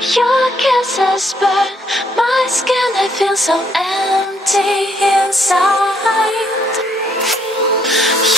Your kisses burn my skin, I feel so empty inside.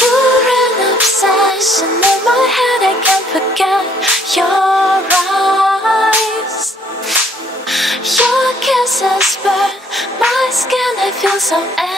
You're an obsession in my head, I can't forget your eyes. Your kisses burn my skin, I feel so empty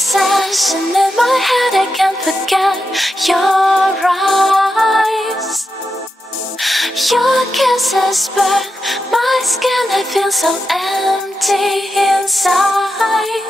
obsession in my head, I can't forget your eyes. Your kisses burn my skin, I feel so empty inside.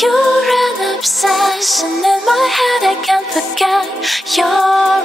You're an obsession in my head, I can't forget your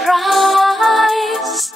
eyes.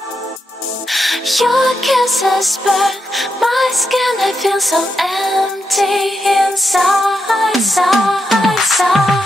Your kisses burn my skin, I feel so empty See inside, inside, inside.